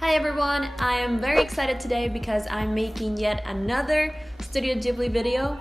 Hi everyone, I am very excited today because I'm making yet another Studio Ghibli video.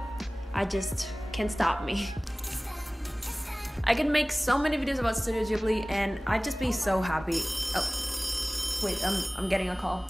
I just can't stop me. I can make so many videos about Studio Ghibli and I'd just be so happy. Oh, wait, I'm, I'm getting a call.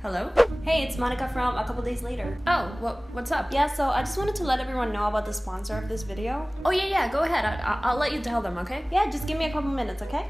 Hello? Hey, it's Monika from A Couple Days Later. Oh, what, what's up? Yeah, so I just wanted to let everyone know about the sponsor of this video. Oh yeah, yeah, go ahead. I, I'll let you tell them, okay? Yeah, just give me a couple minutes, okay?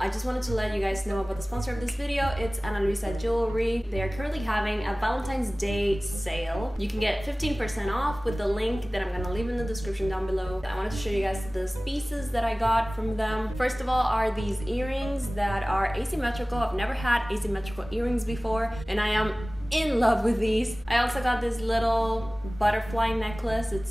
I just wanted to let you guys know about the sponsor of this video. It's Ana Luisa Jewelry. They are currently having a Valentine's Day sale. You can get 15% off with the link that I'm gonna leave in the description down below. I wanted to show you guys the pieces that I got from them. First of all are these earrings that are asymmetrical. I've never had asymmetrical earrings before and I am in love with these. I also got this little butterfly necklace. It's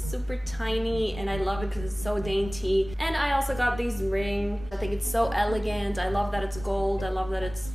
super tiny and I love it because it's so dainty. And I also got this ring. I think it's so elegant. I love that it's gold. I love that it's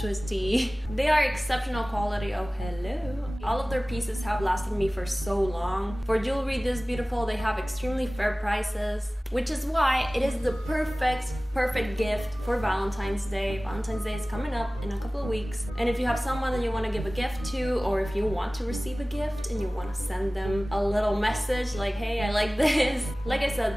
twisty. They are exceptional quality. Oh, hello. All of their pieces have lasted me for so long. For jewelry this beautiful, they have extremely fair prices, which is why it is the perfect, perfect gift for Valentine's Day. Valentine's Day is coming up in a couple of weeks. And if you have someone that you want to give a gift to, or if you want to receive a gift and you want to send them a little message like, hey, I like this. Like I said,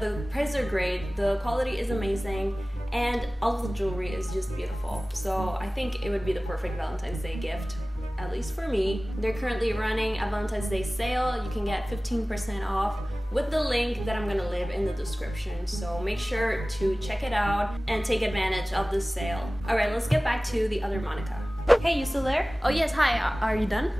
the prices are great, the quality is amazing, and all of the jewelry is just beautiful. So I think it would be the perfect Valentine's Day gift at least for me. They're currently running a Valentine's Day sale. You can get 15% off with the link that I'm gonna leave in the description. So make sure to check it out and take advantage of this sale. All right, let's get back to the other Monika. Hey, you still there? Oh yes, hi, are you done?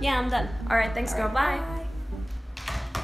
Yeah, I'm done. All right, thanks All girl, bye. bye.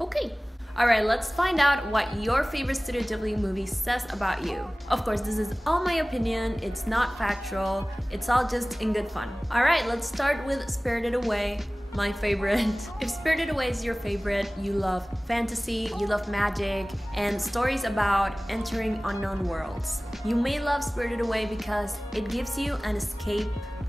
Okay, Alright, let's find out what your favorite Studio Ghibli movie says about you. Of course, this is all my opinion, it's not factual, it's all just in good fun. Alright, let's start with Spirited Away, my favorite. If Spirited Away is your favorite, you love fantasy, you love magic, and stories about entering unknown worlds. You may love Spirited Away because it gives you an escape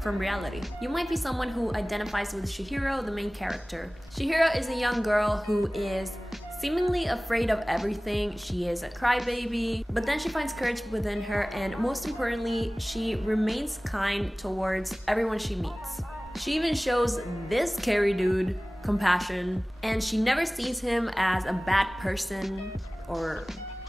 from reality. You might be someone who identifies with Chihiro, the main character. Chihiro is a young girl who is Seemingly afraid of everything, she is a crybaby, but then she finds courage within her, and most importantly, she remains kind towards everyone she meets. She even shows this scary dude compassion, and she never sees him as a bad person or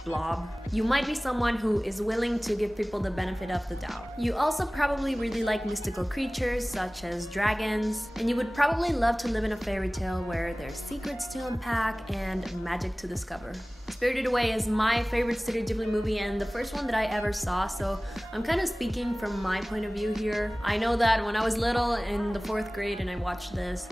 blob. You might be someone who is willing to give people the benefit of the doubt. You also probably really like mystical creatures such as dragons, and you would probably love to live in a fairy tale where there's secrets to unpack and magic to discover. Spirited Away is my favorite Studio Ghibli movie and the first one that I ever saw, so I'm kind of speaking from my point of view here. I know that when I was little in the fourth grade and I watched this,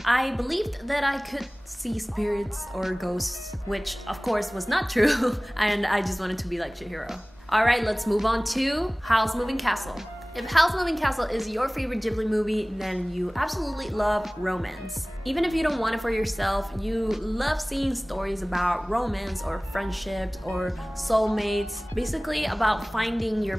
I believed that I could see spirits or ghosts, which of course was not true, and I just wanted to be like Chihiro. Alright, let's move on to Howl's Moving Castle. If Howl's Moving Castle is your favorite Ghibli movie, then you absolutely love romance. Even if you don't want it for yourself, you love seeing stories about romance or friendships or soulmates, basically about finding your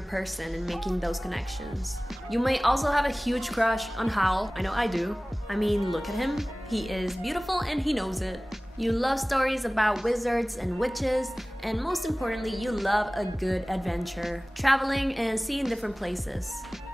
person and making those connections. You may also have a huge crush on Howl, I know I do. I mean, look at him, he is beautiful and he knows it. You love stories about wizards and witches, and most importantly, you love a good adventure, traveling and seeing different places.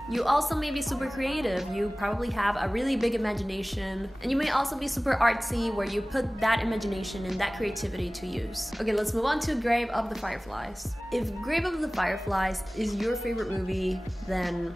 You also may be super creative, you probably have a really big imagination, and you may also be super artsy where you put that imagination and that creativity to use. Okay, let's move on to Grave of the Fireflies. If Grave of the Fireflies is your favorite movie, then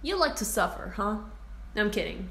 you like to suffer, huh? No, I'm kidding.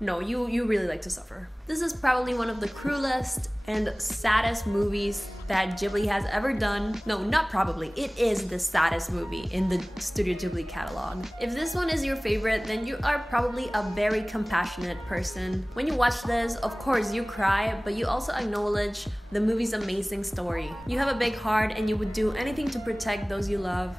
No, you, you really like to suffer. This is probably one of the cruelest and saddest movies that Ghibli has ever done. No, not probably. It is the saddest movie in the Studio Ghibli catalog. If this one is your favorite, then you are probably a very compassionate person. When you watch this, of course you cry, but you also acknowledge the movie's amazing story. You have a big heart and you would do anything to protect those you love.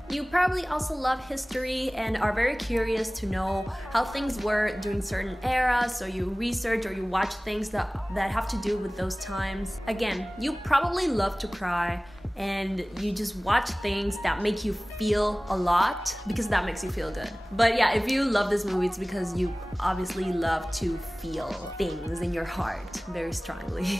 You probably also love history and are very curious to know how things were during certain eras, so you research or you watch things that, that have to do with those times. Again, you probably love to cry and you just watch things that make you feel a lot because that makes you feel good. But yeah, if you love this movie, it's because you obviously love to feel things in your heart very strongly.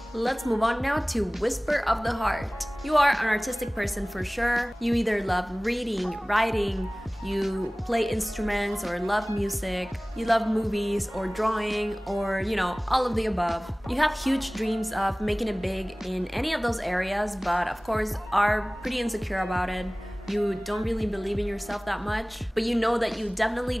Let's move on now to Whisper of the Heart. You are an artistic person for sure. You either love reading, writing, you play instruments or love music, you love movies or drawing or, you know, all of the above. You have huge dreams of making it big in any of those areas, but of course are pretty insecure about it. You don't really believe in yourself that much, but you know that you definitely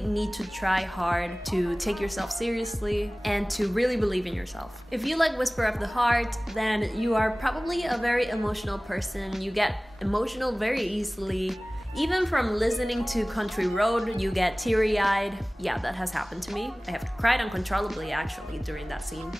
need to try hard to take yourself seriously and to really believe in yourself. If you like Whisper of the Heart, then you are probably a very emotional person. You get emotional very easily even from listening to Country Road, you get teary eyed. Yeah, that has happened to me. I have cried uncontrollably actually during that scene.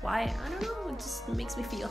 Why? I don't know, it just makes me feel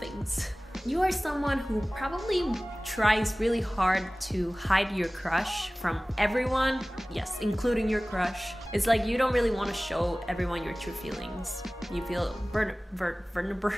things. You are someone who probably tries really hard to hide your crush from everyone. Yes, including your crush. It's like you don't really want to show everyone your true feelings. You feel vulnerable.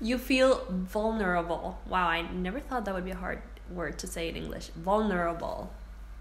You feel vulnerable. Wow, I never thought that would be hard word to say in English. Vulnerable.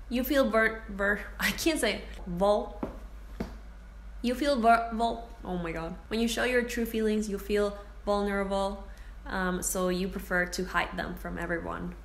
You feel ver ver I can't say vul. You feel ver vul. Oh my god. When you show your true feelings, you feel vulnerable. Um, so you prefer to hide them from everyone.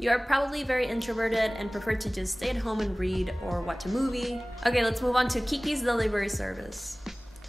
You are probably very introverted and prefer to just stay at home and read or watch a movie. Okay, let's move on to Kiki's delivery service.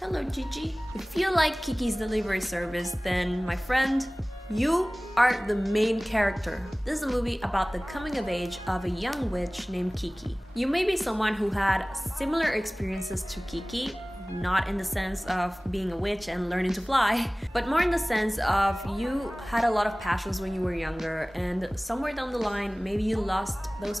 Hello, Jiji. If you like Kiki's delivery service, then my friend, you are the main character. This is a movie about the coming of age of a young witch named Kiki. You may be someone who had similar experiences to Kiki, not in the sense of being a witch and learning to fly, but more in the sense of you had a lot of passions when you were younger, and somewhere down the line, maybe you lost those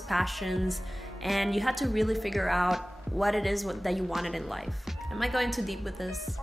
passions and you had to really figure out what it is that you wanted in life. Am I going too deep with this?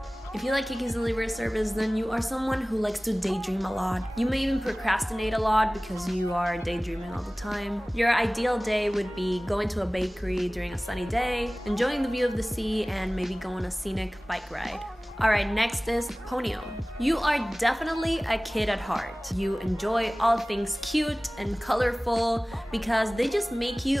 If you like Kiki's Delivery Service, then you are someone who likes to daydream a lot. You may even procrastinate a lot because you are daydreaming all the time. Your ideal day would be going to a bakery during a sunny day, enjoying the view of the sea, and maybe going on a scenic bike ride. Alright, next is Ponyo. You are definitely a kid at heart. You enjoy all things cute and colorful because they just make you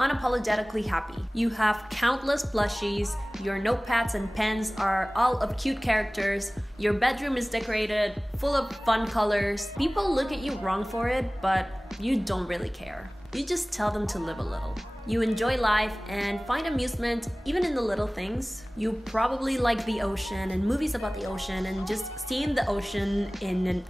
unapologetically happy. You have countless plushies, your notepads and pens are all of cute characters, your bedroom is decorated full of fun colors. People look at you wrong for it, but you don't really care. You just tell them to live a little. You enjoy life and find amusement even in the little things. You probably like the ocean and movies about the ocean and just seeing the ocean in an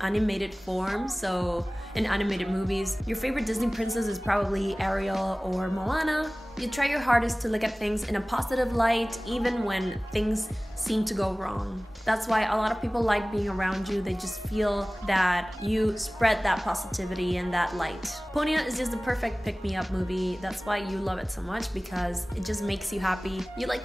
animated form. So, in animated movies, your favorite Disney princess is probably Ariel or Moana. You try your hardest to look at things in a positive light even when things seem to go wrong. That's why a lot of people like being around you. They just feel that you spread that positivity and that light. Ponyo is just the perfect pick me up movie. That's why you love it so much because it just makes you happy. You like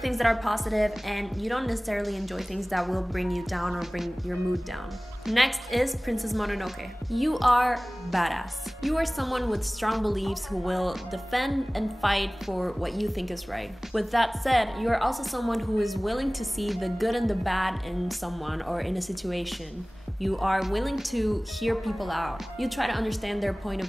things that are positive and you don't necessarily enjoy things that will bring you down or bring your mood down. Next is Princess Mononoke. You are badass. You are someone with strong beliefs who will defend and fight for what you think is right. With that said, you are also someone who is willing to see the good and the bad in someone or in a situation. You are willing to hear people out. You try to understand their point of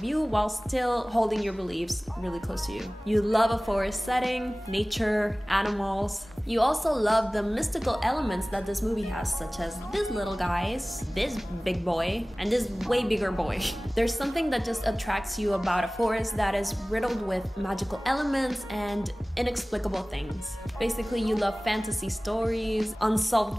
view while still holding your beliefs really close to you. You love a forest setting, nature, animals. You also love the mystical elements that this movie has, such as this little guys, this big boy, and this way bigger boy. There's something that just attracts you about a forest that is riddled with magical elements and inexplicable things. Basically, you love fantasy stories, unsolved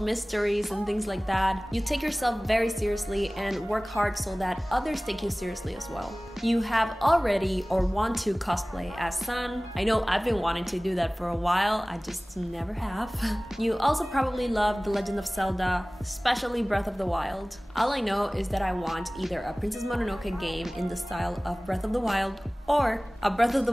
mysteries, and things like that. You take yourself very seriously and work hard so that others take you seriously as well. You have already or want to cosplay as San. I know I've been wanting to do that for a while, I just never have. you also probably love The Legend of Zelda, especially Breath of the Wild. All I know is that I want either a Princess Mononoke game in the style of Breath of the Wild or a Breath of the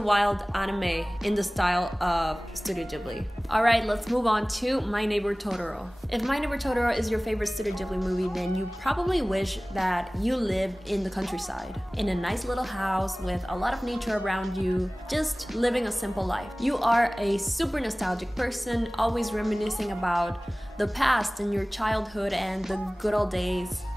Wild anime in the style of Studio Ghibli. Alright, let's move on to My Neighbor Totoro. If My Neighbor Totoro is your favorite Studio Ghibli movie, then you probably wish that you lived in the countryside, in a nice little house with a lot of nature around you, just living a simple life. You are a super nostalgic person, always reminiscing about the past and your childhood and the good old days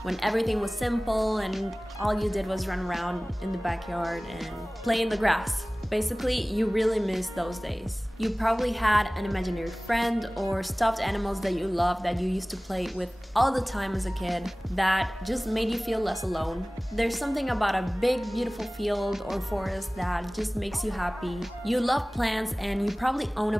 when everything was simple and all you did was run around in the backyard and play in the grass. Basically, you really miss those days. You probably had an imaginary friend or stuffed animals that you loved that you used to play with all the time as a kid that just made you feel less alone. There's something about a big, beautiful field or forest that just makes you happy. You love plants and you probably own a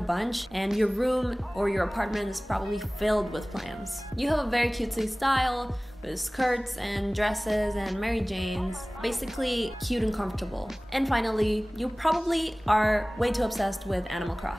bunch, and your room or your apartment is probably filled with plants. You have a very cutesy style with skirts and dresses and Mary Janes. Basically, cute and comfortable. And finally, you probably are way too obsessed with Animal Crossing.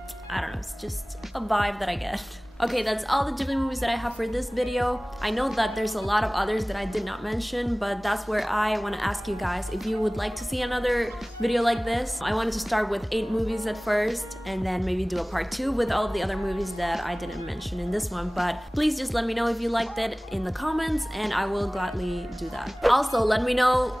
I don't know, it's just a vibe that I get. Okay, that's all the Ghibli movies that I have for this video. I know that there's a lot of others that I did not mention, but that's where I want to ask you guys if you would like to see another video like this. I wanted to start with 8 movies at first and then maybe do a part 2 with all the other movies that I didn't mention in this one, but please just let me know if you liked it in the comments and I will gladly do that. Also, let me know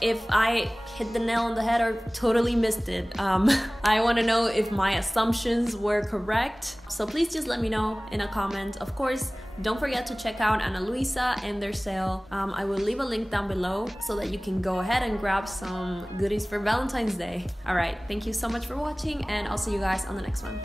if I hit the nail on the head or totally missed it. Um, I want to know if my assumptions were correct, so please just let me know in a comment. Of course, don't forget to check out Ana Luisa and their sale. Um, I will leave a link down below so that you can go ahead and grab some goodies for Valentine's Day. Alright, thank you so much for watching and I'll see you guys on the next one.